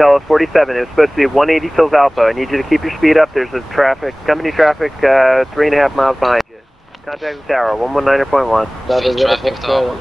Tower 47. It was supposed to be 180 Tills Alpha. I need you to keep your speed up. There's a traffic, company traffic, uh, three and a half miles behind you. Contact the tower, 119.1. Field traffic tower.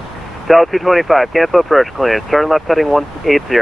Tower 225, cancel approach clearance. Turn left heading 180. You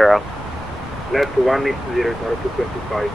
Left 180, Tower 225.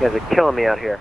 guys are killing me out here.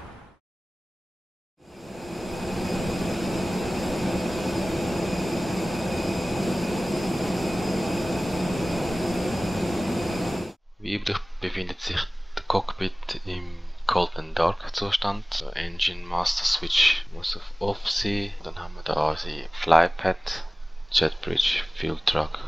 Wie üblich befindet sich der Cockpit im Cold and Dark Zustand. Der Engine Master Switch muss auf Off sein. Dann haben wir da unsere Flypad, Jetbridge, Fuel Truck,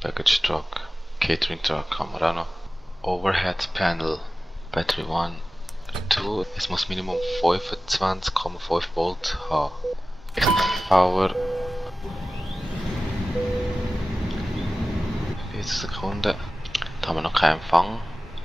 Baggage Truck, Catering Truck haben wir auch noch. Overhead Panel, Battery 1, 2. Es muss Minimum 25,5 Volt haben. Power 40 Sekunden. Da haben wir noch keinen Empfang.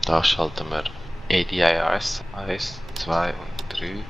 Da schalten wir ADIRS 1, 2 und 3.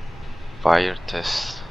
Fire Test.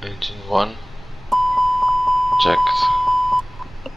Engine 1. Checked.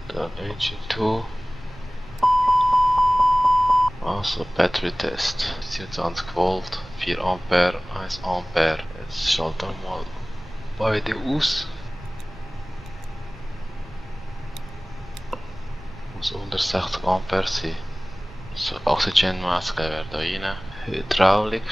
Dann Engine 2. Also Battery Test. 27 Volt, 4 Ampere, 1 Ampere. Jetzt schalten wir mal beide aus. Muss unter 60 Ampere sein. So, Oxygenmaske wäre da rein. Hydraulik.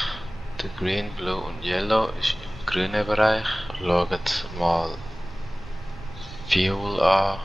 Der Green, Blue und Yellow ist im grünen Bereich. Schaut mal Fuel an.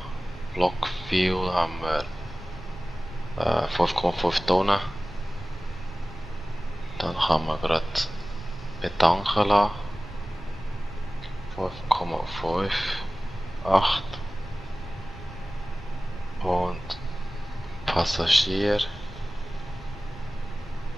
Block Fuel haben wir äh, 5,5 Tonnen. Dann kann man gerade betanken lassen. 5,5 8 und Passagier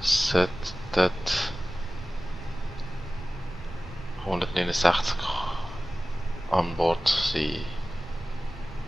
sollten 169 an Bord. Sein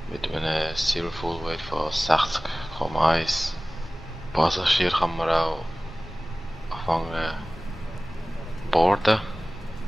mit einem Zero Full Weight von 60,1 Passagier kann man auch anfangen boarden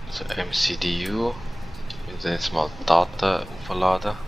also MCDU will jetzt mal Daten aufladen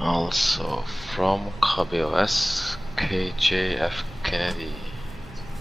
Also from KBOS KJF Kennedy.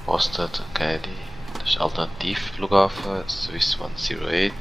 Posted Kennedy. Das ist Alternativflughafen Swiss 108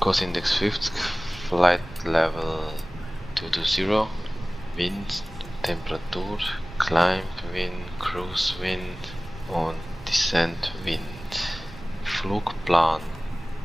Course Index 50 Flight Level 220 Wind, Temperatur, Climb Wind, Cruise Wind und Descent Wind. Flugplan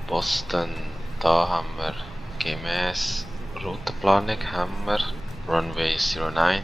Boston da haben wir gemäß Routenplanung haben Hammer, Runway 09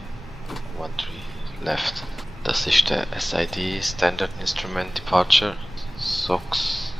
13 left. Das ist der SID Standard Instrument Departure SOX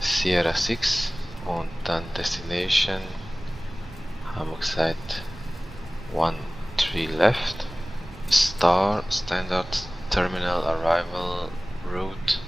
Sierra 6 und dann Destination haben wir gesagt 13 left. Star Standard Terminal Arrival Route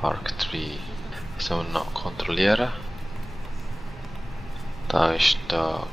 Park 3. Das sollen wir noch kontrollieren. Da ist der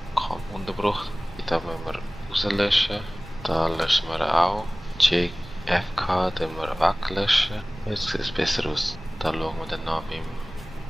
Unterbruch. Da müssen wir rauslöschen. Da löschen wir auch. JFK den wir weglöschen. Jetzt sieht es besser aus. Da schauen wir dann noch beim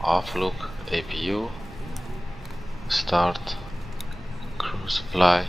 Anflug. APU. Start. Cruise Fly.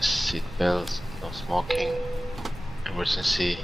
Seatbelts. No smoking. Emergency.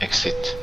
Exit.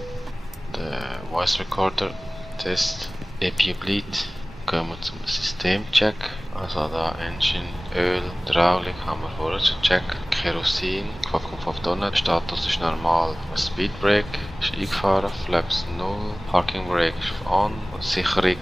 Der Voice Recorder. Test. APU Bleed. Gehen wir zum Systemcheck. Also da Engine, Öl, Hydraulik haben wir vorher schon gecheckt. Kerosin, 5,5 Tonnen. Status ist normal. Speed Brake ist eingefahren. Flaps 0. Parking Brake ist on. Und Sicherung,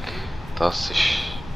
das ist,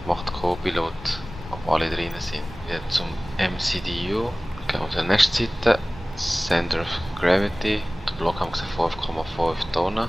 macht Co-Pilot, ob alle drin sind. Jetzt zum MCDU. Gehen wir zur nächsten Seite. Center of Gravity. Der Block haben wir 5,5 Tonnen.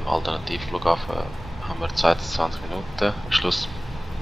Im Alternativflughafen haben wir 22 Minuten. Am Schluss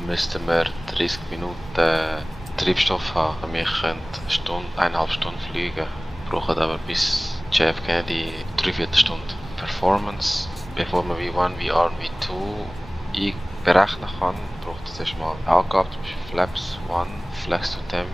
müssten wir 30 Minuten Treibstoff haben. Wir können eine Stunde, eineinhalb Stunden fliegen, brauchen aber bis JFK die dreiviertel Stunde Performance. Bevor man V1, VR und V2 berechnen kann, braucht es erstmal Angaben, zum Beispiel Flaps 1, Flex to Temp,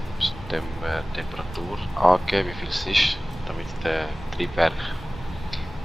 dem äh, Temperatur angeben, wie viel es ist, damit der Triebwerk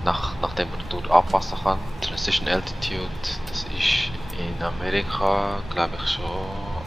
nach, nach Temperatur anpassen kann. Transition Altitude, das ist in Amerika, glaube ich, schon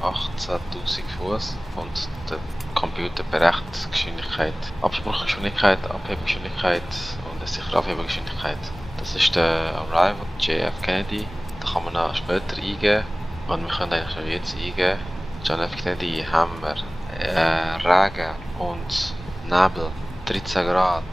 18.000 Fuß und der Attribute berechnet Geschwindigkeit, Abspruchgeschwindigkeit, Abhebungsgeschwindigkeit und eine sichere Abhebungsgeschwindigkeit. Das ist der Arrival JF Kennedy. Da kann man auch später eingeben und wir können eigentlich schon jetzt eingeben. John F. Kennedy haben wir äh, Regen und Nebel 13 Grad,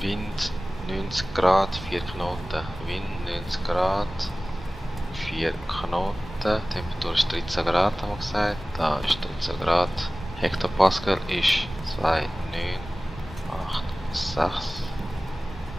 Wind 90 Grad, 4 Knoten, Wind 90 Grad, 4 Knoten, Temperatur ist 13 Grad haben wir gesagt, da ist 13 Grad, Hektopascal ist 2986,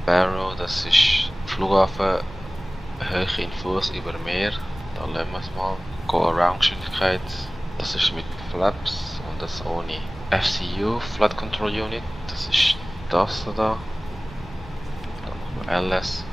Barrow, das ist Flughafen, Höhe in Fuß über Meer, da lassen wir es mal, Go-Around Geschwindigkeit, das ist mit Flaps und das ohne FCU, Flight Control Unit, das ist das da. Dann machen wir LS,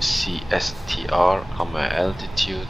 CSTR, haben wir Altitude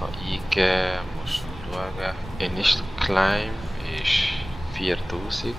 noch eingeben, muss schauen. Initial Climb ist 4000.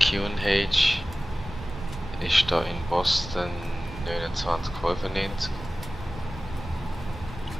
QNH ist da in Boston 2995.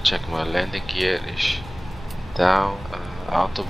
Check mal Landing Gear ist down, uh, Auto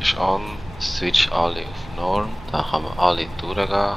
ist on, switch alle auf Norm, dann kann man alle durchgehen.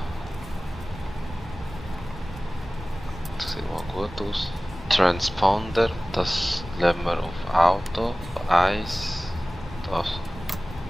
Das sieht mal gut aus. Transponder, das lassen wir auf Auto, 1, das,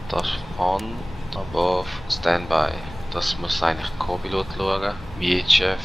das on, above, Standby. Das muss eigentlich Co-Pilot schauen. VHF,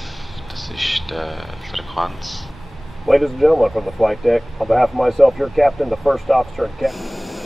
das ist die Frequenz. Ladies and gentlemen from the flight deck, on behalf of myself, your captain, the first officer, and captain.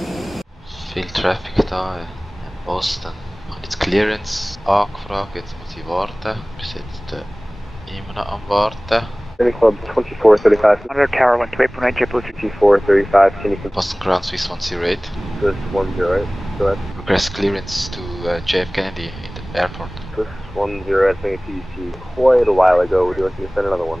Jetzt muss ich warten. Bis jetzt äh, immer noch am Warten. City Club 2435, Monitor Tower 1 289 JetBlue 2435, can you confirm Boston Ground Swiss 108. this 108? Go ahead. Request clearance to uh, JF Kennedy in the airport. This 10, I think TC quite a while ago. Would you like me to send another one?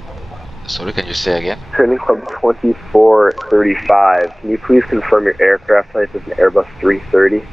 Sorry, can you say again? Training Club 2435, can you please confirm your aircraft type is an Airbus 330?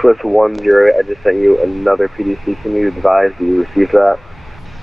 Swiss 10, I just sent you another PDC. Can you advise that you received that?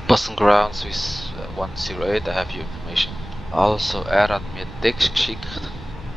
Boston Ground Swiss uh, 108, I have your information. Also, er hat mir Text geschickt,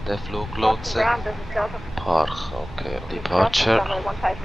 der Fluglotse. Park, okay. Departure,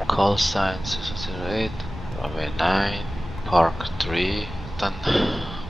call sign 608, runway 9, Park 3. Dann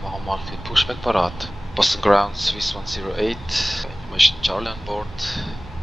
machen wir mal für Pushback parat. Boston Ground Swiss 108, information Charlie on board,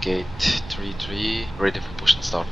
gate 33, ready for push and start.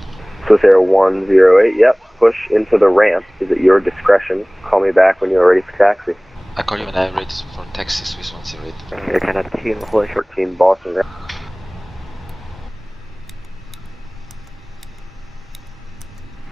Swiss Air 108, yep. Push into the ramp is at your discretion. Call me back when you're ready for taxi. I call you when I'm ready for taxi Swiss 108. Air Canada Team Push 14 Boston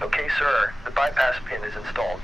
Okay, sir. The bypass pin is installed.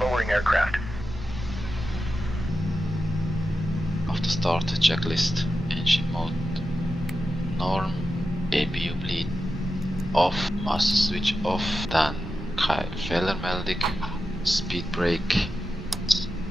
Lowering aircraft. After start checklist, engine mode, norm, APU bleed, off, master switch off, dann Fehlermeldung, speed brake,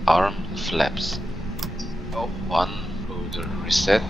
arm flaps, oh, one, rotor reset,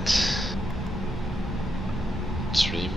trim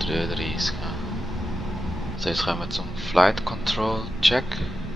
33. ja. Uh, so, jetzt kommen wir zum Flight Control Check,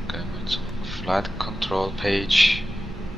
gehen wir zum Flight Control Page,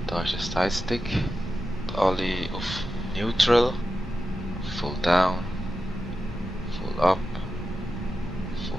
da ist der Side Stick, alle auf Neutral, Full Down, Full Up,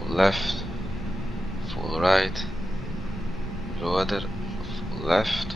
Left, Full Right, Ruder, Full Left,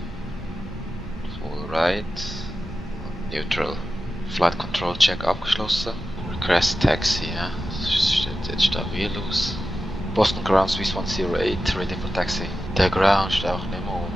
Full Right, Neutral. Flight Control Check abgeschlossen. Request Taxi, ja. Steht jetzt stabil aus. Boston Ground Swiss 108, ready for taxi. Der Ground steht auch nicht mehr um.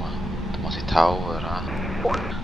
Da muss ich Tower, ja.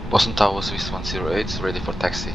Boston Tower Swiss 108, ready for taxi.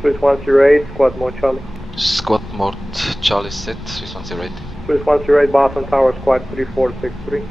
Swiss 108, Squawk Mode Charlie. Squawk mode Charlie set, Swiss 108. Swiss 108, Boston Tower, Squawk 3463.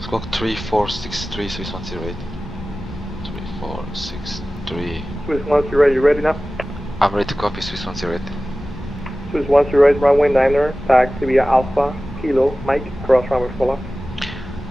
Squawk 3463, Swiss 108. 3463. Swiss 108, you ready now? I'm ready to copy Swiss 108. Swiss 108, runway 9er, taxi via Alpha, Kilo, Mike, cross runway full up.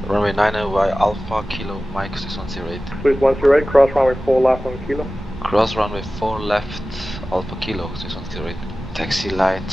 Runway 9 Y Alpha Kilo Mike 6108. Swiss 108, cross runway 4 left on kilo. Cross runway 4 left Alpha Kilo 6108. Taxi light.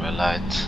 Runway light.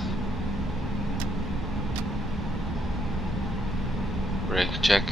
Brake check.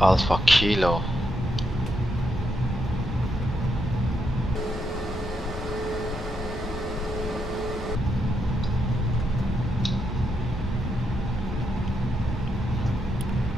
Alpha Kilo.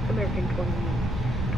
American 20,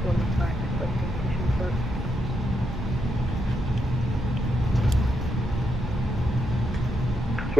25, requesting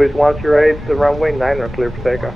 start. Swiss 108, the runway 9 are clear for takeoff.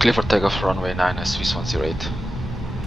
Clear for takeoff runway 9 uh, Swiss 108.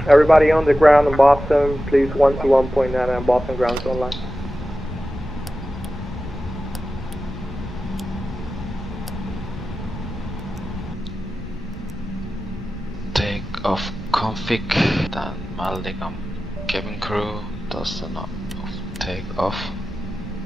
Everybody on the ground in Boston, please 1 to 1.9 and Boston ground zone line. Take off config, melding am cabin crew, does the not take off.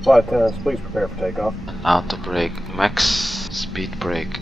Flight attendants, please prepare for takeoff. Auto brake max, speed brake,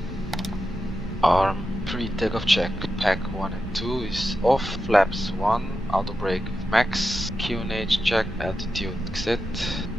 arm, pre takeoff check, pack 1 and 2 is off, flaps 1, auto brake max, QNH check, altitude set,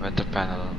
weather panel,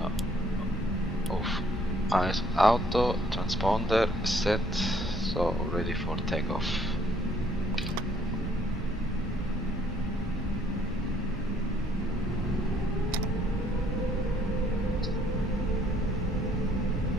no, no, off, eyes auto, transponder set, so ready for takeoff.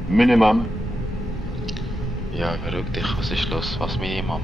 Minimum. Ja, überrück dich, was ist los? Was Minimum?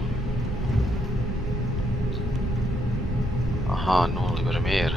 Aha, null über Meer.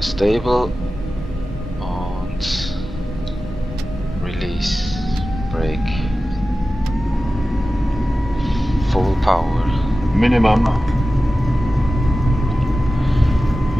Stable und release brake full power. Minimum.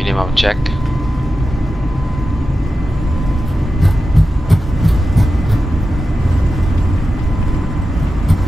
minimum check.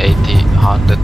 Eighty, hundred,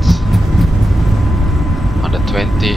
hundred twenty,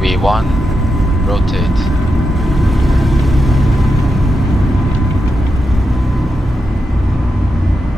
V one, rotate.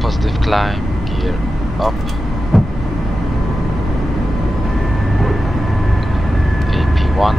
Positive climb, gear up. AP1.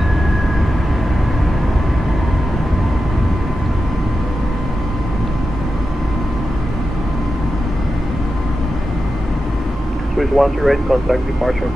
Swiss 108, contact departure.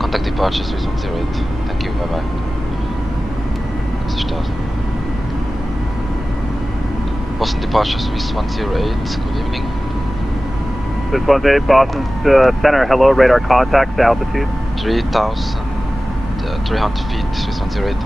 Contact departure Swiss 108. Thank you, bye bye. Das ist das. Boston departure Swiss 108, good evening. Swiss 108, Boston uh, Center, hello, radar contacts, altitude. 3,300 feet Swiss 108.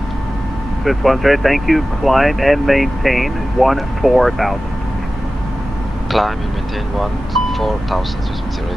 Swiss 108, thank you, climb and maintain 14000. Climb and maintain 14000 Swiss 108.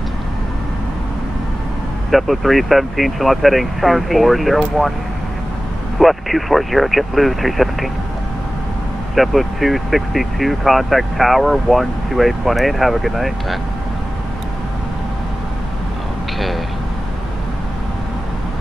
JetBlue 317, Charlotte heading 240. Left 240, JetBlue 317. JetBlue 262, contact tower 128.8, have a good night. Back. Okay.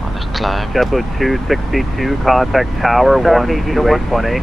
On a climb. JetBlue 262, contact tower Charlie, zero one. 128.8.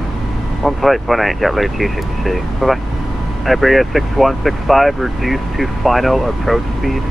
128.8, JetBlue 262. Bye-bye. Iberia 6165, reduce to final approach speed.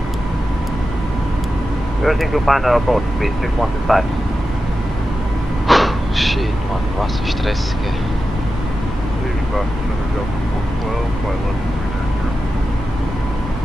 Reversing to final approach speed 6165. Shit, man, was für stressige.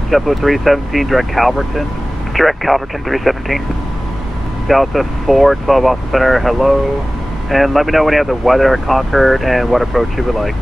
JetBlue 317, direct Calverton. Direct Calverton 317. Delta 412 Austin Center, hello. And let me know when you have the weather at Concord and what approach you would like.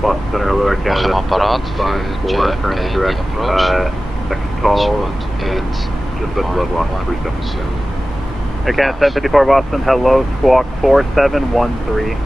Boston Center, Lower Nog Canada. een apparaat Five, voor four, JFK currently direct, approach. uh, second tall, One to eight. just at level off One, three one, seven two. Air Canada 754 Boston, hello. Squawk 4713.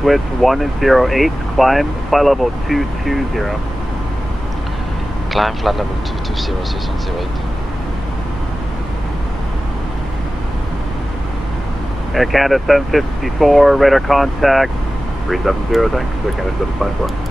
Swiss 108, climb flight level 220. Climb flight level 220 Swiss 108. Air Canada 754, radar contact. 370, thanks. Air Canada 754.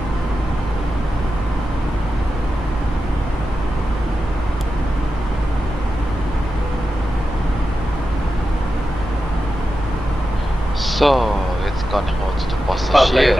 So, jetzt kann ich mal zu den Passagieren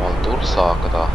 mal durchsagen da.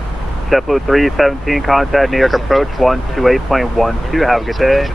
JetBlue 317, contact New York approach 128.12. Have a good day.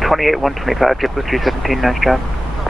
28 125, JetBlue 317, nice job.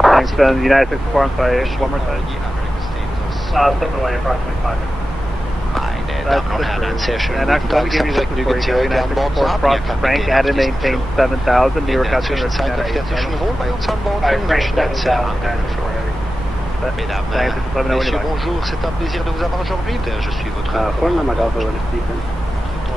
Thanks, then United 64, I'm sorry, one more time. Uh, Timberlane, approximately five minutes. Meine That's Damen und the Herren, einen sehr schönen And guten actually, Tag. me give you this before you go. Flüge United an Bord 64, haben. Cross Frank, Kapitän added auf diesem maintain Flug. 7000, New In der Zwischenzeit 298. befindet sich wohl bei uns an Bord Alright, von Frank, Schnell sehr 7000, angenehm. Mesdames, Thanks, just let me know when Messieurs, you're back. bonjour, c'est un plaisir de vous avoir aujourd'hui. Je suis votre Uh,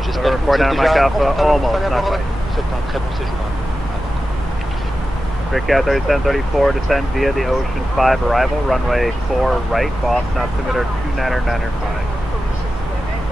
J'espère que vous Fort êtes Nama déjà Kappa, confortable almost, pour aller à not bord avec quite. nous. C'est un très bon séjour. hein. Brickyard 3734, descend via the Ocean 5 arrival, runway 4 right, Boston altimeter 29995.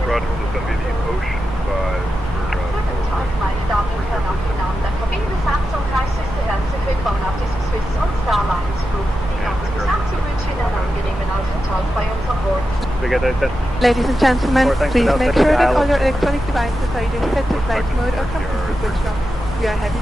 Roger, descend via the Ocean 5 for, Guten Tag, meine Damen und Herren auf Namen der Kabinenbesatzung heiße ich Sie herzlich willkommen auf diesem Swiss und Starlines Flug. Die ganze Besatzung wünscht Ihnen einen angenehmen Aufenthalt bei uns an Bord. Brickyard 37 Ladies and gentlemen, Four, thanks, please Adele, make second sure that dial. all your electronic devices are either set to flight mode or completely switched off. We are happy.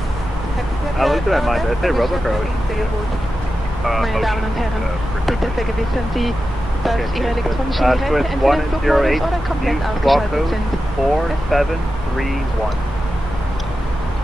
happy to have I'll you leave it at mine. Did I say permission Robocro? to stay aboard. uh, Meine Damen und Herren, bitte vergewissern Sie, dass Okay, Ihre elektronischen Uh, Geräte Swiss entweder im Flugmodus 108, oder komplett view squawk ausgeschaltet code sind. 4731.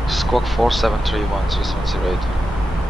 Squawk 4731, Swiss 108.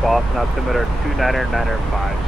Boston altimeter 29995.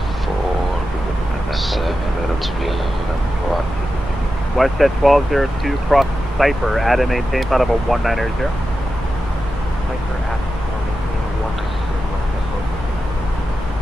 4731. Westjet 1202, cross Cypher, add and maintain out of a 190. Cypher at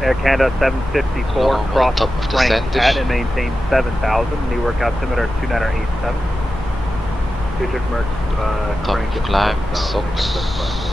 Air Canada 754, No, cross top of the Frank, center. add and maintain 7000, Newark altimeter 2987. Paycheck marks, uh, Top Frank climb, 7,000, socks.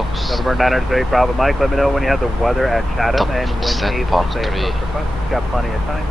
Socks. November 908, Bravo Mike, let me know when you have the weather at Chatham Top and when set able park to say three. approach request. Got plenty of time.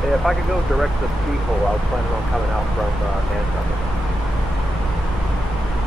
Hey, if I could go direct to People, I was planning on coming out from uh, Nantucket.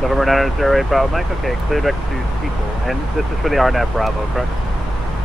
November 908, Bravo Mike, okay, clear direct to Steeple. And this is for the RNAV Bravo, correct?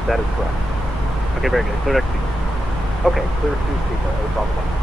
That is correct. Okay, very good. Clear direct to Steeple. Okay, clear to People, no problem.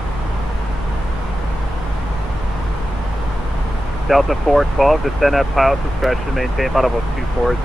Delta 412, descend at pilot's discretion, maintain audible 240.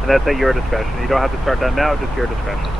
And that's at your discretion. You don't have to start that now, just your discretion.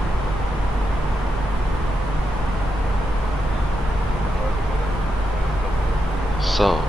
So,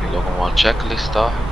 wir loggen mal Checklist da.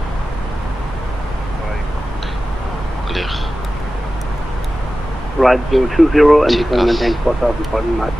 Right 020 and Chicas. maintain 4000 miles.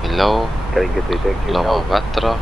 Below. Can you get the thank Laat maar wetter.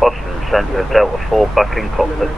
Boston Center, Delta 4, back in cockpit.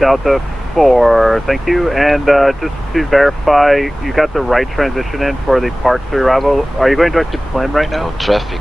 Delta 4, thank you. And uh, just to verify, you got the right transition in for the Park 3 arrival. Are you going direct to Plim right now? No traffic.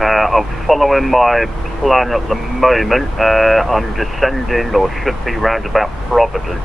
Uh, I'm following my plan at the moment. Uh, I'm descending, or should be round about Providence,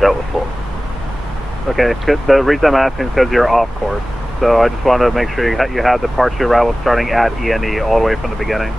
Delta 4. Okay, 'cause the reason I'm asking is because you're off course. So I just wanted to make sure you, ha- you have the Park 3 arrival starting at ENE all the way from the beginning.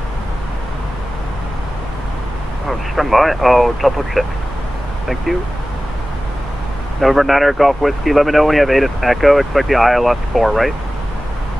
Oh, stand by. I'll double check. Thank you. November 9 Air Golf Whiskey, let me know when you have ATIS Echo. Expect the ILS 4, right?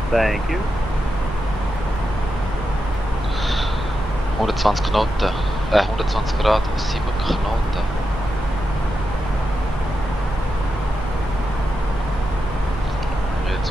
Thank you. 120 Knoten. Äh, 120 Grad, 7 Knoten. Eh.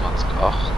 Acht.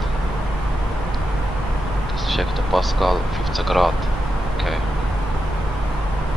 Das ist echt der Pascal, 15 Grad. Okay.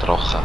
Trocken.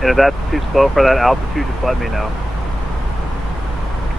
And if that's too slow for that altitude, just let me know.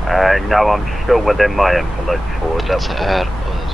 Uh, no, I'm still within my envelope for that.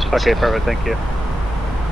4. Okay, perfect, thank you.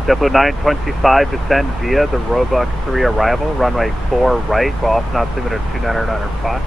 JetBlue 925, descend via the Roebuck 3 arrival, runway 4 right, Boston altimeter 29905.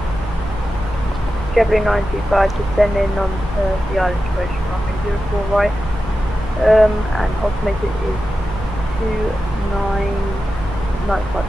JetBlue 925 descending on uh, the island station runway 04 right, um, and altimeter is 2995.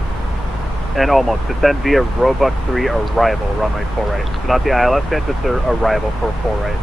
And almost. Descend via Roebuck 3 arrival, runway 4 right. So not the ILS yet, just the arrival for 4 right.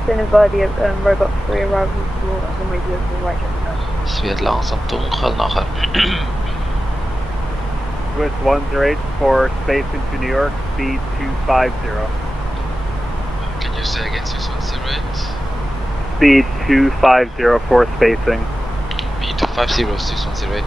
Descending via the um, robot 3 arrival runway 04 right. Het is weer langzaam donker nachher. Swiss 108 for space into New York, speed 250. Can you say again 610 Speed 250 for spacing. B250 6108.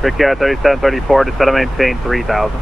Brickyard 3734, descend and maintain 3000.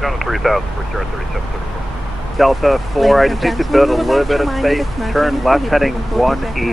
Down to 3000, Brickyard 3734. Delta 4, I just need to build a little bit of space. Turn left heading 180.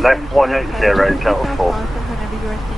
Left 180, Delta 4.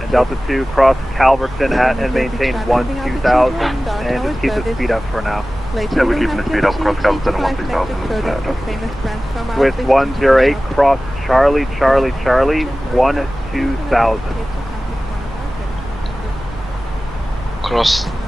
And Delta 2, cross Calverton at and maintain 1 2000. And just keep the speed up for now. Yeah, we're keeping the speed up across Calverton and 1000. Uh, Swiss 108, cross Charlie, Charlie, Charlie, 1 2000. Cross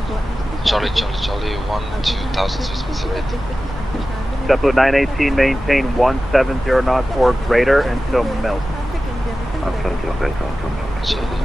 Charlie Charlie Charlie 1 2000 6108. JetBlue 918, maintain 170 knots or greater until melt. Charlie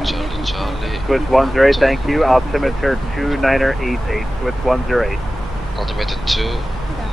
Charlie Charlie. Swiss 108, thank you. Altimeter 2988, Swiss 108. Altimeter 2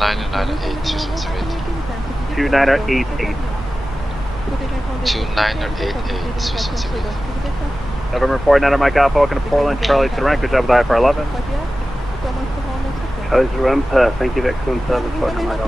998 6108. 2988. 2988 6108. November 49er Mike Alpha, welcome to Portland, Charlie to the rank, good job with IFR 11. Charlie's ramp, thank you for excellent service for Mike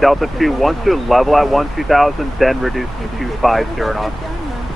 Delta 2, once to level at 1 2000, then reduce to 250 knots.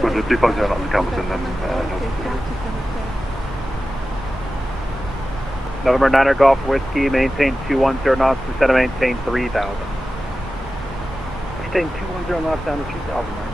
Roger, 250 knots to Calverton, then uh, November 9er Golf Whiskey, maintain 210 knots, descend and maintain 3000. Staying 210 knots down to 3000 right now.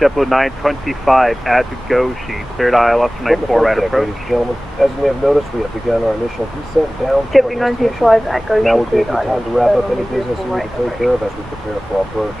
JetBlue 925 at Go Sheet, cleared ILS for night 4 right approach. Ladies and gentlemen, as we have noticed, we have begun our initial descent down to JetBlue 925 at Go Now Sheet, would be a good time to wrap up any business 04 you need to take care of as we prepare for approach.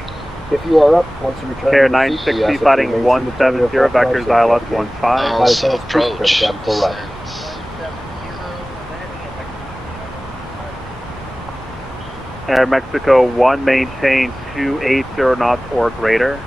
If you are up, once you return Air to the seat, we 960 ask that you fighting remain seated during 170, your vectors flight ILS safety. 15. Also Flight approach. press tab for right. Air Mexico 1, maintain 280 knots or greater.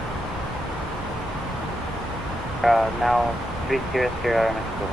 Uh, now 300 Mexico.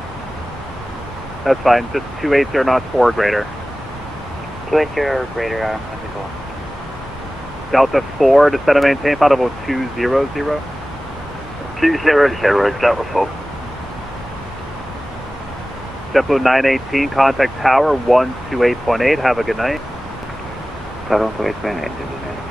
That's fine, just 280 knots or greater. 280 or greater uh, Mexico. Delta 4, descend and maintain flight level 200. 200, Delta 4. JetBlue 918, contact tower 128.8, have a good night. Toronto 8.8, good night.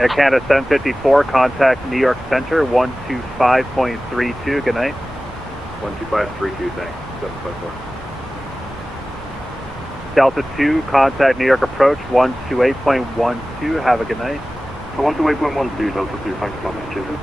Air Canada 754, contact New York Center 125.32, good night. 12532, thanks. 754. Delta 2, contact New York approach 128.12, have a good night. So 128.12, Delta 2, thanks so much. Cheers.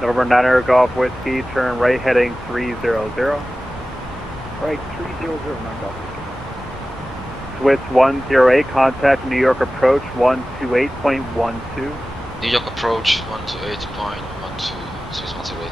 November 9er Golf Whiskey, turn right heading 300. Right, 300, not Golf Swiss 108, contact New York approach 128.12. New York approach 128.12 Swiss 108.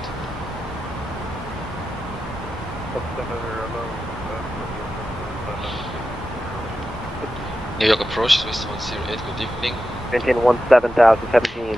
New York approach Swiss 108, good evening. Maintain 17017.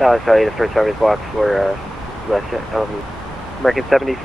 Uh, sorry, the first service box for uh, West, um, American 70, uh,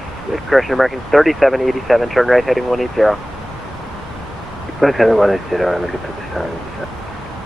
correction, American 3787, turn right heading 180.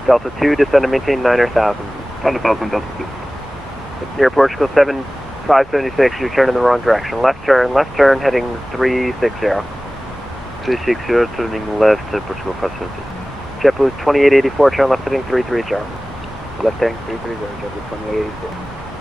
Delta 2, descend and maintain 9000. 9000, Delta 2. Near Portugal 7, 576, you're turning the wrong direction. Left turn, left turn, heading 360. 360, turning left to Portugal 570. JetBlue 2884, turn left heading 330. Left heading 330, JetBlue 2884.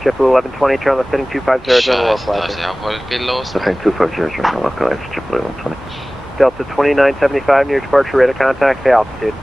JetBlue 1120, turn left heading 250, general Scheiße, local da ist ja auch voll. Heading 250, turn local ice, JetBlue 120. Delta 2975, near departure, radar contact, say altitude.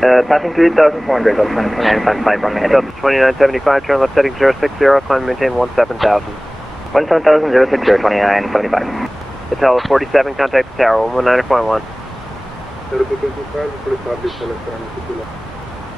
Uh, passing 3400, Delta 2955, runway heading. Delta 2975, turn left heading 060, climb and maintain 17000. 17000, 060, 2975. Hotel 47, contact the tower, 119.1.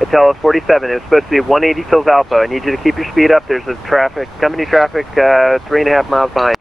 Hotel 47, it was supposed to be 180 Phil's Alpha. I need you to keep your speed up. There's a traffic, company traffic, uh, three and a half miles behind.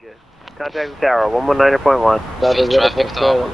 Contact the tower, 119.1. Veel traffic tower.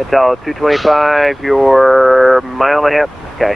Ital 225, your mile and a half. Okay.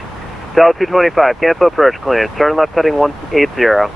Ital 225, cancel approach clearance. Turn left heading 180.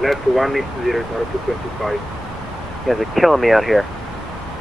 Left 180, Tower 225. You guys are killing me out here.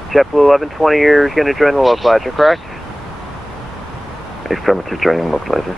JetBlue 1120, you're going to join the localizer, correct? Affirmative joining localizer.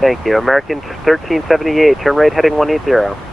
Thank you. American 1378, turn right heading 180.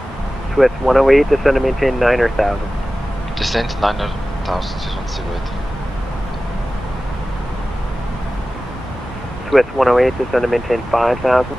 Swiss 108, descend and maintain 9,000. Descent 9000, Swiss 108, descend and oh maintain 5,000.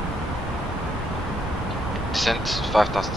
Descent 5000,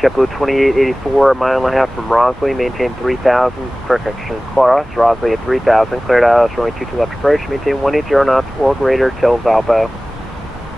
JetBlue 2884, a mile and a half from Rosley, maintain 3,000, correction, cross, Rosley at 3,000, cleared out, runway 22 left approach, maintain 180 knots or greater till Valpo.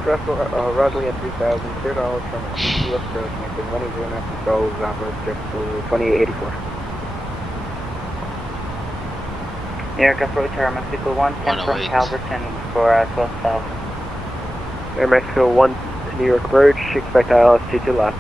Cross, uh, Rosley at 3,000, cleared out, runway 22 left approach, maintain 180 knots till Valpo, JetBlue 2884. New York approach Air Mexico 1, 10 from Calverton for uh, 12,000. Air Mexico 1, New York approach, expect ILS 22 left.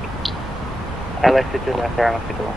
ILS 22 left, Air Mexico 1.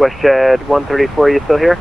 WestJet 134, you still here?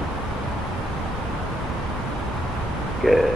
Good.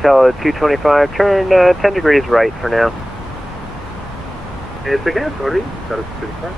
Hotel 225, turn uh, 10 degrees right for now. Yes, again, sorry. Tower 225.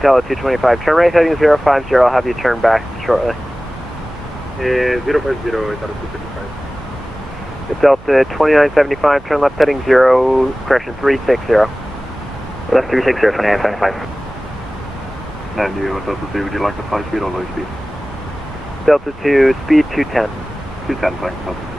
Hotel 225, turn right heading 050, I'll have you turn back shortly. Uh, 050, Tower 225. The Delta 2975, turn left heading 0, correction 360. Left 360, 2975. And you, Delta 2, would you like a 5 speed or low speed? Delta 2, speed 210. 210, thanks, Delta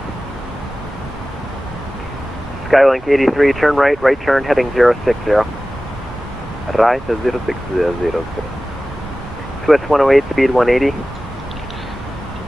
Skylink 83, turn right, right turn heading 060. Right, uh, 060. Uh, Swiss 108, speed 180.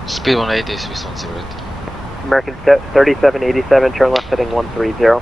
Speed 180, Swiss 108. American 3787, turn left heading 130.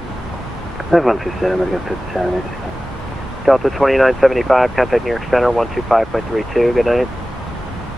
157, American 3787. Delta 2975, contact New York Center 125.32, good night.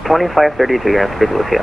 2532, you're on speed Lucia.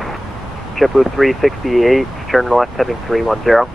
JetBlue 368, turn left heading 310.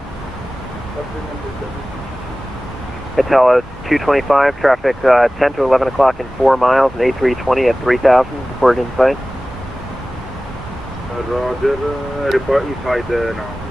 Atella 225, traffic uh, 10 to 11 o'clock in 4 miles, and A320 at 3000, report in sight. Uh, Roger, uh, report inside uh, now.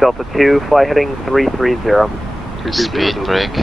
Delta 2, fly heading 330. Speed brake.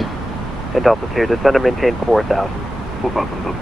And Delta 2, descend and maintain 4000. 4000, Delta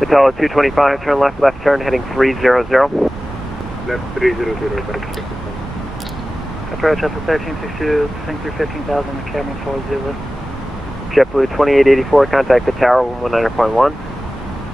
2. Atella 225, turn left, left turn heading 300. Left 300, correct. Approach up to 1362, sink through 15,000, Cameron 40. JetBlue 2884, contact the tower 119.1.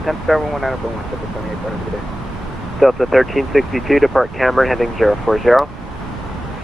10 star 119.1, JetBlue 28. Delta 1362, depart Cameron heading 040.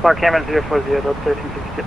Smart Cameron 040, Delta 1362.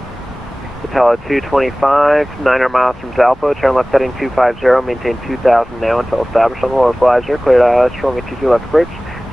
Atella 225, 9 miles from Zalpo, turn left heading 250, maintain 2000 now until established on the localizer, cleared ILS, runway 22 uh, left approach,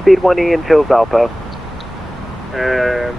speed 1E until Zalpo. Um,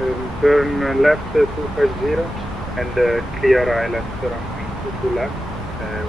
um, turn left uh, 250 and uh, clear ILS around 2 left, uh,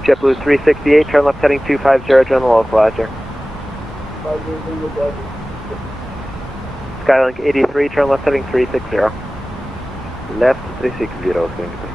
1 JetBlue 368, turn left heading 250, join the localizer. Skylink 83, turn left heading 360. Left 360 is going to be.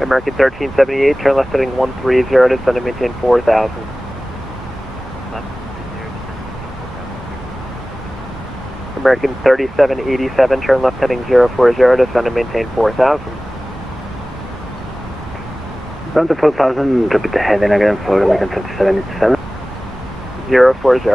American 1378, turn left heading 130, descend and maintain 4000. American 3787, turn left heading 040, descend and maintain 4000. Down to 4000, repeat the heading again for American 3787. 040.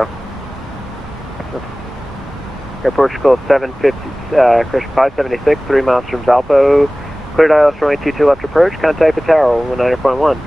Air Portugal 750, uh, Crush 576, 3 miles from Zalpo. Cleared ILS runway 22 left approach, contact the tower 190.1.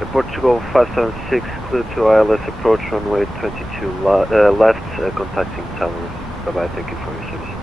Air Portugal 576, clear to ILS approach runway 22 uh, left, uh, contacting tower. Bye bye, thank you for your service.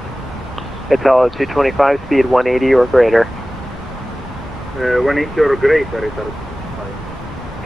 It's all 225, speed 180 or greater. Uh, 180 or greater, it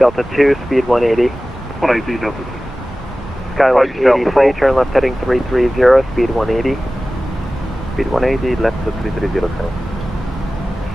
Delta 2, speed 180. 180, Delta 2. Skylink 83, turn left heading 330, speed 180. Speed 180, left to 330 south.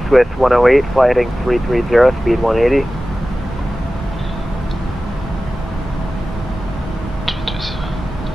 Swiss 108, flight heading 330, speed 180.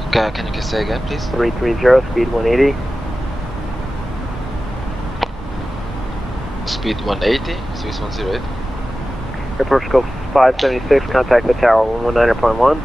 Okay, can you say again, please? 330, speed 180. Speed 180, Swiss 108. Airport scope 576, contact the tower 119.1.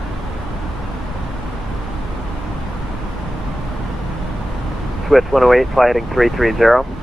Swiss 108, flight heading 330.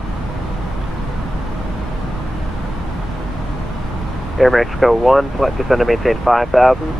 Air Mexico 1, flight descend to maintain 5,000.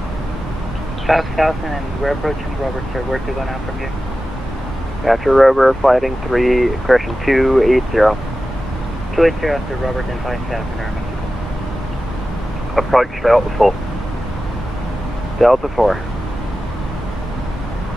5,000 and we're approaching Robert, sir. Where to go now from here? After Rover, flight heading 3, correction 280. 280 after Robert and 5,000 Air Mexico. Approach Delta 4. Delta 4.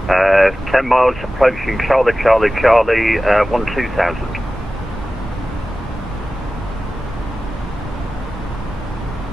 Uh, 10 miles approaching Charlie, Charlie, Charlie, uh, 1 2000.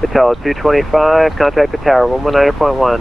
Patella 225, contact the tower 119.1.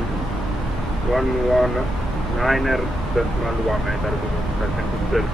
119er decimal 1 meter present still.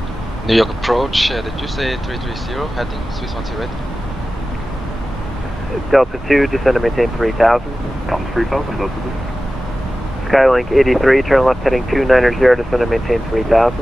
New York approach, uh, did you say 330 heading Swiss 108? Delta 2, descend and maintain 3,000. Down 3000, Delta 2. Skylink 83, turn left heading 290, descend and maintain 3,000.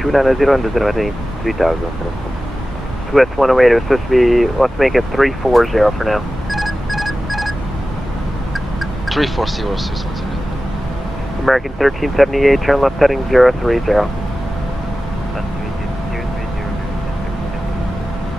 290 and descend and maintain 3000. Swiss 108, it was supposed to be, let's make it 340 for now. 340 Swiss 108. American 1378, turn left heading 030.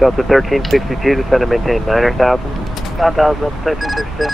Delta 1362, descend to maintain 9000. 9,000 up 1362.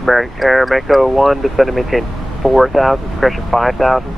Amer- Air Mexico 1, descend to maintain 4000, suppression 5000.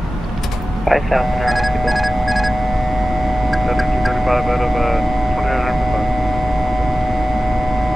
5,000 Air Mexico. 1735 out of uh, 2900.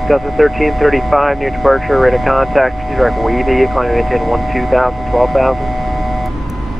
Delta 1335, near departure, rate of contact, direct wavy, climb to maintain 12,000, 12,000.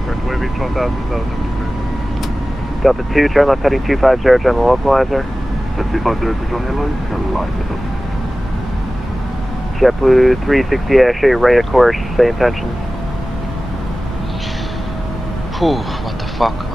Direct wavy 12,000, Delta 2, turn left heading 250, join the localizer. 250 to Johnny Lloyd, line with. JetBlue 368, I show you right of course, say intentions. Whew, what the fuck, man.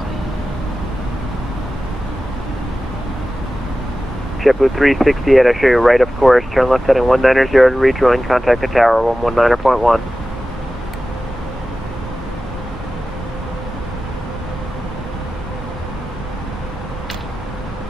JetBlue 368, I show you right of course, turn left heading 190 to rejoin, contact the tower 119.1.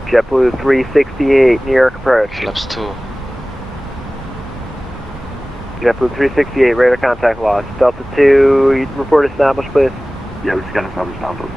JetBlue 368, New York approach. Flaps 2. JetBlue 368, radar contact lost. Delta 2, report established, please. Yeah, we're just getting established now, Delta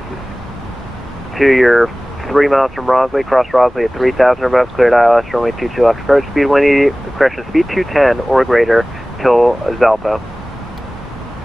2. 2, you're 3 miles from Rosley, cross Rosley at 3,000 or above, cleared ILS, runway 22 left approach, speed 180, correction, speed 210 or greater till Zalpo.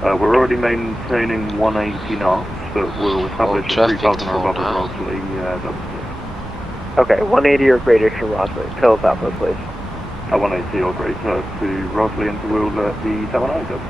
Uh, we're already maintaining 180 knots, but we'll establish Oh, 3000 or above now. at Rosalie, uh, Delta 2. Okay, 180 or greater to Rosley, till Zalpo, please. At 180 or greater to Rosalie and we'll uh, the 79 Delta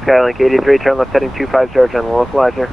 2. Skylink 83, turn left heading 250, join the localizer.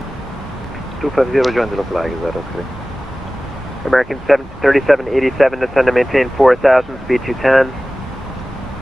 250, join the localizer, okay. American 7, 3787, descend to maintain 4000, speed 210.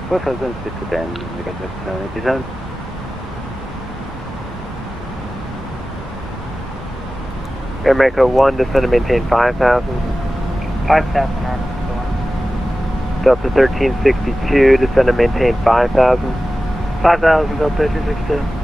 4000, speed to 10, negative uh, 87. Air Mexico 1, descend to maintain 5000. 5,000 Air Mexico. Delta 1362, descend to maintain 5000. 5,000 Delta 1362.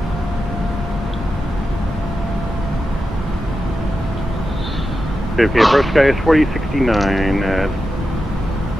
Okay, approach sky is 4069, at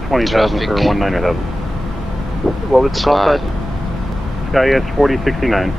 20,000 for Traffic. 190,000. What was the call Sky. sign? Sky is 4069.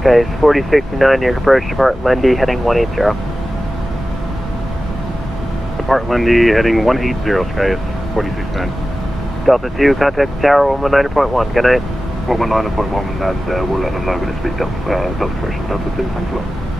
Okay, it's 4069, New York approach, depart Lendy, heading 180. Depart Lindy heading 180, sky is 4069. Delta 2, contact the tower 119.1, good night. 119.1 and uh, we'll let them know when it's speed Delta, uh, Delta correction, Delta 2, thanks a lot.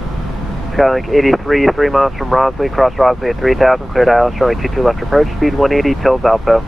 Skylink 83, 3 miles from Rosley, cross Rosley at 3000, cleared ILS, runway 22 left approach, speed 180 till Zalpo.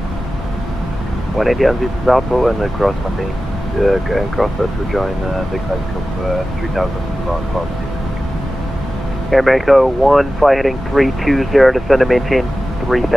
180 on this is Zalpo and cross maintain, uh, and cross uh, to join uh, the client of uh, 3000 around Rosalie. Air Mexico 1, fly heading 320, descend to maintain 3000.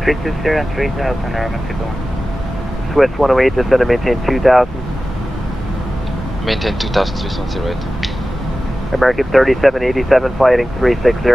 320 and 3,000 Air Mexico. Swiss 108, descend to maintain 2000. Maintain 2000 Swiss 108. American 3787, fly heading 360.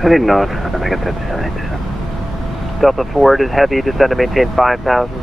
Heading north, American 3787. Delta 4 is heavy, descend to maintain 5000.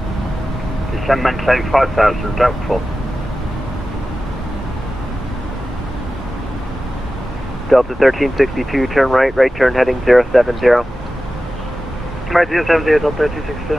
Descend maintain 5,000, doubtful. Delta 1362, turn right, right turn heading 070. Right 070, Delta 1362.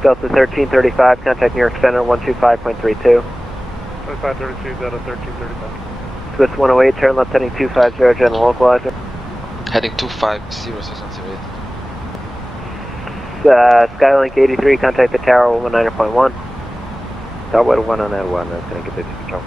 Delta 1335, contact New York Center 125.32. 2532, Delta 1335. Swiss 108, turn left heading 250, general localizer. Heading 250, Uh, Skylink 83, contact the tower 119.1. Tower 191, thank you, British Control.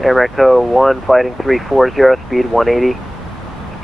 Air Echo 1, flighting 340, speed 180.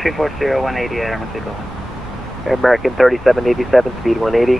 340, 180, Air Mexico 1. Air American 3787, speed 180.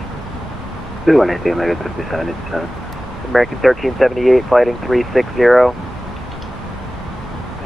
Speed 180, American 3787. American 1378, flighting 360.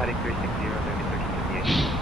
Heading 360, American 1378.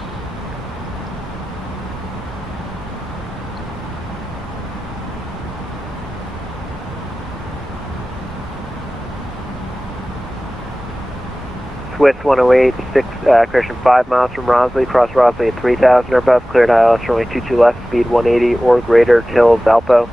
Swiss 108, six, uh, correction 5 miles from Rosley, cross Rosley at 3000 or above, cleared ILS runway 22 left, speed 180 or greater till Valpo.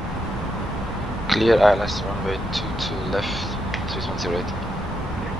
Clear ILS runway 22 left, 3108.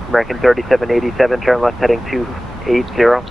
American 3787, turn left heading 280.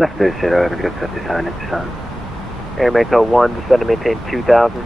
Left 30, American 3787. Air Mako 1, descend to maintain 2000.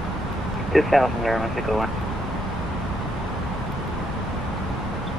2000, Air Mexico 1.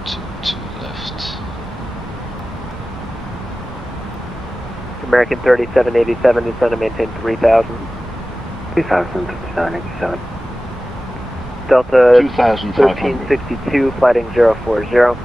22 left. American 3787, descend to maintain 3000. 3000, 3787. Delta 2500. 1362, flighting 040. 040,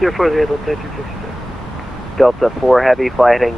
Delta 1362. Delta 4 Heavy, flighting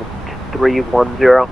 310.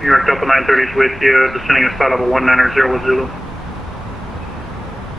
New York Delta 930 is with you, descending at flight level 190 with Zulu.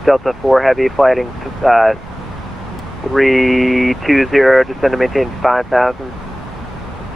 Delta 4 Heavy, flighting uh, 320, descend to maintain 5000.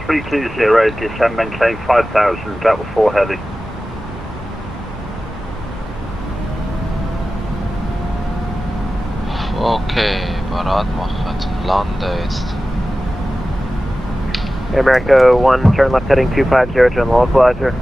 320, descend maintain 5000, Delta 4 heavy. Okay, parat machen zum Lande jetzt. Air America 1, turn left heading 250, general localizer.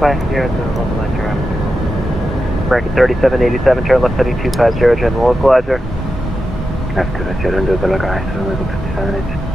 250 to localizer, Air Mexico 1. American 3787, turn left heading 250, general localizer. Left 30, the localizer, American 3787.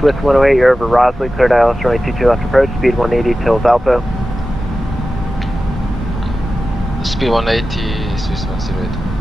Swiss 108, you're over Rosley, cleared ILS runway 22 left approach, speed 180 till Valpo. Speed 180, Swiss 108.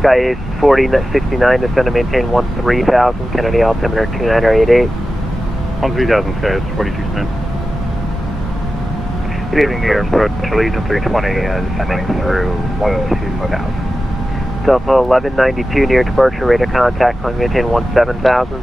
Sky Ace 4069, descend to maintain 13000, Kennedy altimeter 2988. 13000 Sky is 469. Good evening, New York approach to Legion 320, uh, descending through 12000. Delta 1192, near departure, radar contact, climb maintain 17000.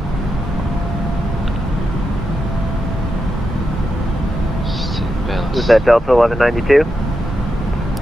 Seatbelts. Was that Delta 1192?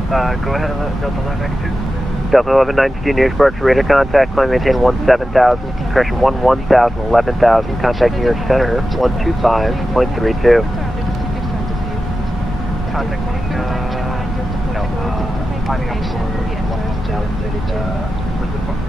Uh, go ahead, Delta 1192. Delta 1192, near departure, radar contact, climb maintain 17000, correction 11000, 11000, contact New York Center 125.32. Contacting, uh, no, uh, climbing up for 1000, uh, where's the phone?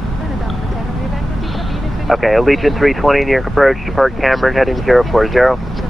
Okay, Allegiant 320, New York approach, depart Cameron, heading 040.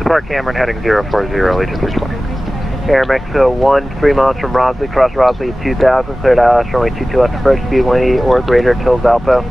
Depart Cameron heading 040, Legion 320. Air Mexico uh, 1, 3 miles from Rosley, cross Rosley at 2000, cleared ILS runway 22 left approach, speed 180 or greater till Valpo.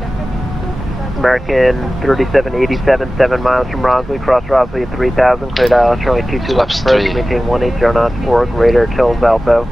American 3787, 7 miles from Rosley, cross Rosley at 3000, cleared ILS runway 22 left approach, three. maintain 180 knots or greater till Valpo.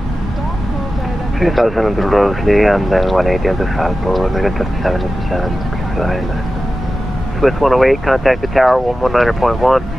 3000 on the Rosley and then 180 on the Falco, American 3787, line. Swiss 108, contact the tower 119.1.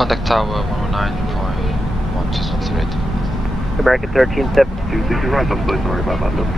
Contact tower 109.1, Swiss 108. American 1370. 260 right, I'm so sorry about that. Look,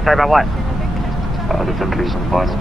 Sorry about what? uh, the temperatures on final.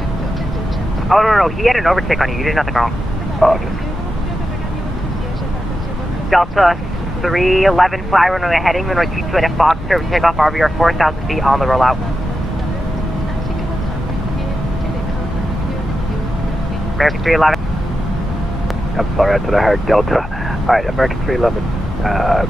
Oh, no, no, no, he had an overtake on you. You did nothing wrong. Oh, okay. Delta 311 fly runway heading, runway 22 at Fox, service takeoff RVR 4,000 feet on the rollout. American 311. I'm sorry, I thought I heard Delta. Alright, American 311, uh,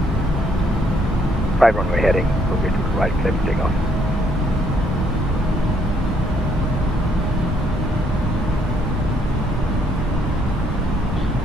right runway heading, we'll get to the right, clear for takeoff.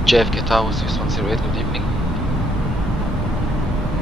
JFK tower Swiss 108, good evening.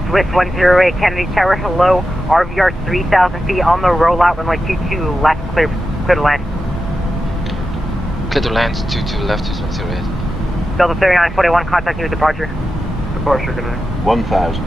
Swiss 108 Kennedy Tower, hello. RVR 3,000 feet on the rollout, runway 22 left, clear, clear to land. Clear to land, 22 left, 2108. Delta 3941, contact you with departure. Departure, good night. 1000.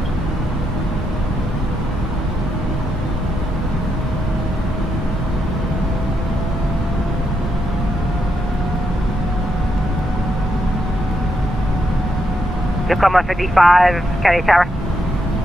Tacoma 55, Kennedy Tower.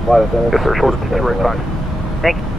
Flight attendant. Yes, sir. Short of Detroit 5. Thank you.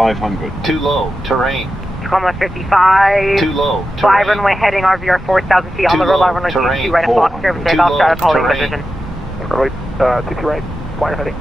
Five hundred. Too low. Terrain. Tacoma 55. Too low. Fly Terrain. runway heading RVR 4000 feet on Too the low, rollout runway terrain, 22 right at Fox service Too takeoff, low, start calling terrain. position. Right, uh, 22 right. Flyer heading.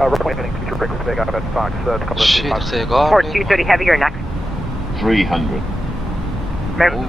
Uh, runway heading. Future breakers take out at Fox. Uh, Tacoma Shit, 55. take off. Port 230 heavy, you're next. Three hundred. American,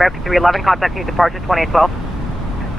American 311, contact you departure 2812.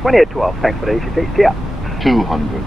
2812. Thanks for the ACT. See ya. Two hundred.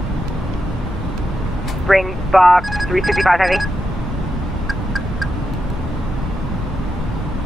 Spring box 365 heavy.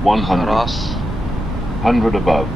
One hundred. Ross. Hundred above.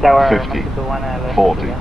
Tower, Fifty. Forty.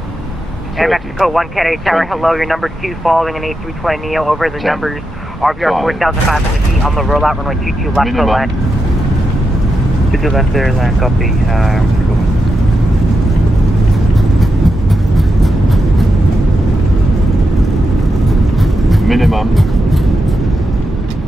Air Mexico 1 Kennedy Tower, 20. hello, your number 2 following an A320 Neo over the 10. numbers RVR 4500 feet on the rollout runway 22 left to Minimum. land. 22 left there, land, copy. Uh,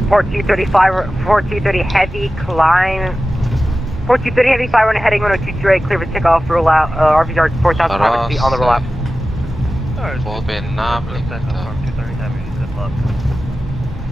4235, 4230 heavy, climb. 4230 heavy, fire on heading 102 straight, clear for takeoff, roll out, uh, RVR 4,500 feet on the roll out.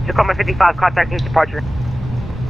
Tacoma 55, contact news departure.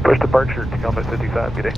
Push departure, Tacoma 55, good day.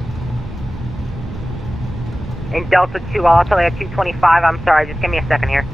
In Delta 2, I'll tell you at 225, I'm sorry, just give me a second here.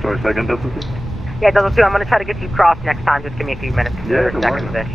Sorry, second Delta 2? Yeah, Delta 2, I'm gonna try to get you crossed next time, just give me a few minutes. Yeah, or don't seconds worry. ish.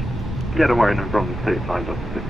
Yeah, don't worry, no problem. Take your time, Delta C.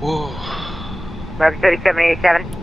Whoa. American 3787.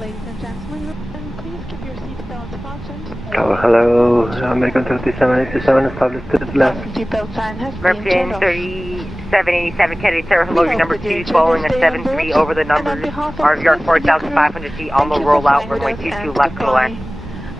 Ladies and gentlemen, and please keep your seatbelts fastened. Tower, hello. American 3787 established to the left. Seatbelt sign has American 3787, Kennedy Tower, hello, your number 2 is following a 7-3 over the numbers, RVR 4500 feet on the rollout, runway 22 left to land.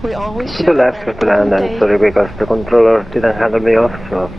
We all wish To you the left, a to land, I'm sorry because the controller didn't handle me off, so.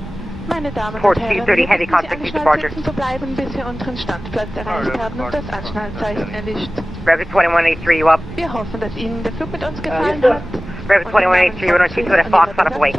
Meine Damen Port und Herren, 230 heavy bitten Sie, contact with angeschnallt departure. sitzen zu bleiben, bis wir unseren Standplatz erreicht haben und das Anschnallzeichen erlischt. American 2183, you up? Wir hoffen, dass Ihnen der Flug mit uns gefallen hat. American 2183, runway 22 at Fox on up away.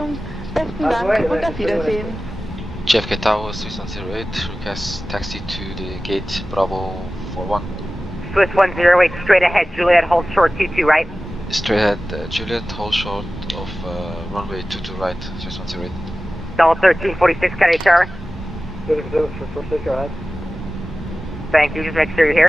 Besten Dank und auf Wiedersehen. JFK Tower 3108, request taxi to the gate Bravo 41. Swiss 108, straight ahead, Juliet, hold short 22, right? Straight ahead, uh, Juliet, hold short of uh, runway 22 right, Swiss 108. Delta 1346, Kennedy Tower. Thank you, just make sure you're here.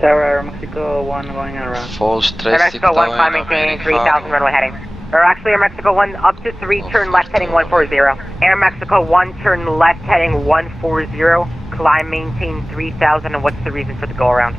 Tower, Air Mexico 1 going around. False Air Mexico 1 climbing remaining maintaining 3000 runway heading. Or actually Air Mexico 1 up to 3, turn left heading 140. Air Mexico 1 turn left heading 140, climb maintain 3000 and what's the reason for the go around?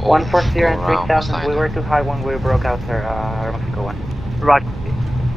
140 and 3000, we were too high when we broke out, sir. Uh, Air Mexico 1. Roger.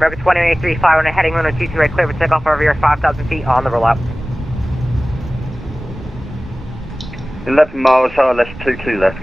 American 2835 on a heading 122 right clear for takeoff over your 5000 feet on the rollout. 11 miles, uh, RLS 22 left.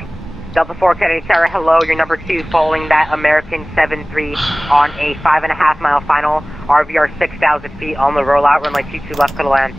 Delta 4 Kennedy Tower, hello, your number 2 following that American 7-3 on a 5.5 mile final, RVR 6,000 feet on the rollout, runway 22 left to the land.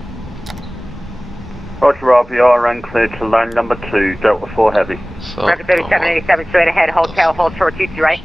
Roger, RVR and clear to land number 2, Delta 4 heavy. So, American 3787 uh-huh. straight ahead, hotel, hold short 22 right.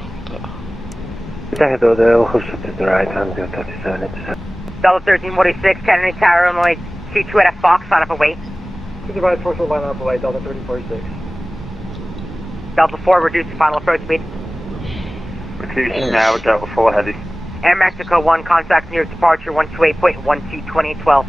Ahead of the who's to the right, I'm the 3787. Delta 1346 Kennedy Tower, runway 22 at a Fox, sign up and wait. Supervised force line up away, Delta 1346. Delta 4 reduce to final approach speed. Reducing now, Delta 4 heavy. Air Mexico 1 contact near departure 128.12 2012.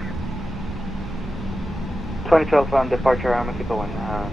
2012 on departure, Air Mexico 1. Uh,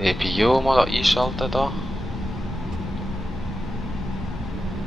APU må da einschalten da.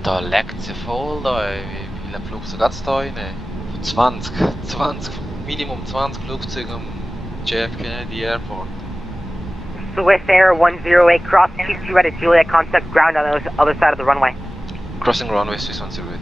Da leckt sie voll da, ey. wie viele Flugzeuge hat's da rein? 20, 20, Minimum 20 Flugzeuge am JF Kennedy Airport. Swiss Air 108, cross Q2 at Juliet, contact ground on the other side of the runway. Crossing runway Swiss 108.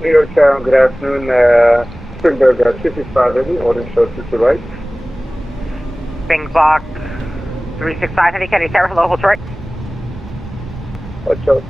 New York Tower, good afternoon. Uh, Springbok uh, 55 Heavy, Orange Show to the right. Springbok 365 Heavy Kennedy Tower, hello, hold short. Watch out.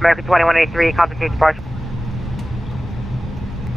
American 2183, contact to departure.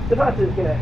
The bus is gonna.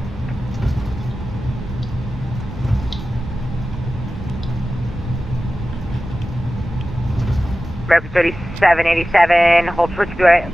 American 3787, hold short to do it.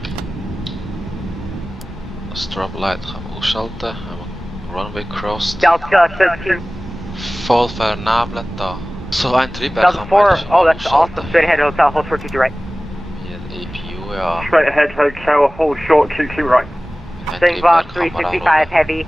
Strap light gaan we uitschalten. Runway crossed. Delta 13, Vol vernabelen da. Zo een trip Delta 4, oh that's also straight ahead hotel, hold short to the right. Via een APU ja. Straight ahead hotel, hold short, Q2 right. Een Springbok 365 Heavy.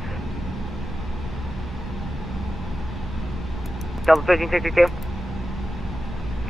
Delta 1362.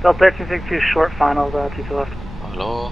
Delta 1362, short final, uh, to the left. Hello.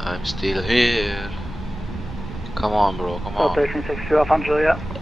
I'm still here. Come on bro, come Delta on. 1362, off on Juliet.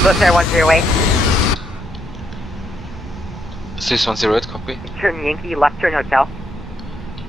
Swiss Air 108, Swiss 108 copy. turn Yankee, left turn hotel.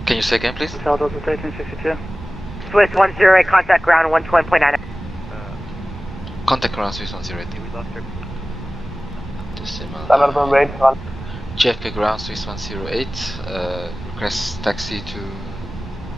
Can you say again please? Hotel Delta 1362. Swiss 108, contact ground 120.9. Contact ground Swiss 108. Decimal. Standard runway, run. JFK ground Swiss 108. Uh, request taxi to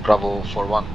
Bravo 41.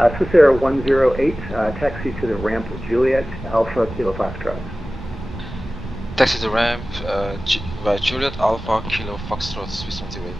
Uh, Swiss Air 108, uh, taxi to the ramp Juliet, Alpha Kilo Foxtrot. Taxi to the ramp uh, Ju- by Juliet Alpha Kilo Foxtrot Swiss 108.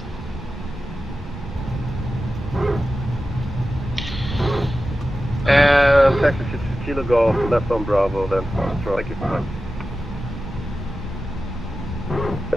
And taxi to Kilo Golf, left on Bravo, then Foxtrot. Thank you for much.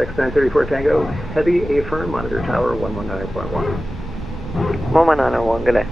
X934 Tango, heavy A firm, monitor tower 119.1. 11901, good day.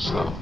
So,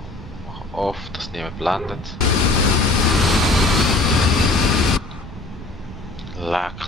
nehmen blendet.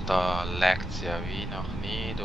Da, leckt's ja wie noch nie, du.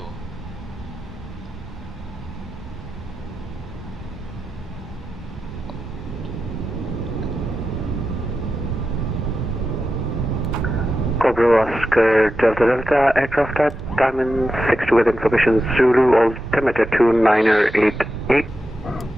Cobra Oscar Delta Delta aircraft at Diamond 6 with information Zulu altimeter 2988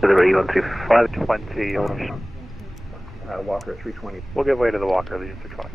delivery 135 520, Uh, Walker 320. We'll give way to the Walker, Legion 65.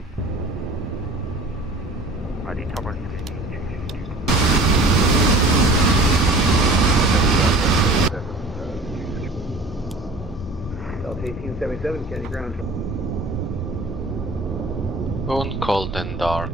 RD Tower. Delta 1877, Kennedy Ground. On cold and dark.